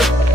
Thank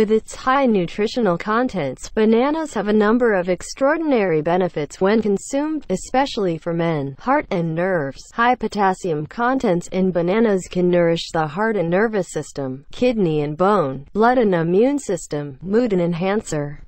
With its high nutritional contents, bananas have a number of extraordinary benefits when consumed, especially for men. Heart and nerves. High potassium contents in bananas can nourish the heart and nervous system, kidney and bone, blood and immune system, mood and enhancer.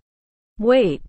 Weight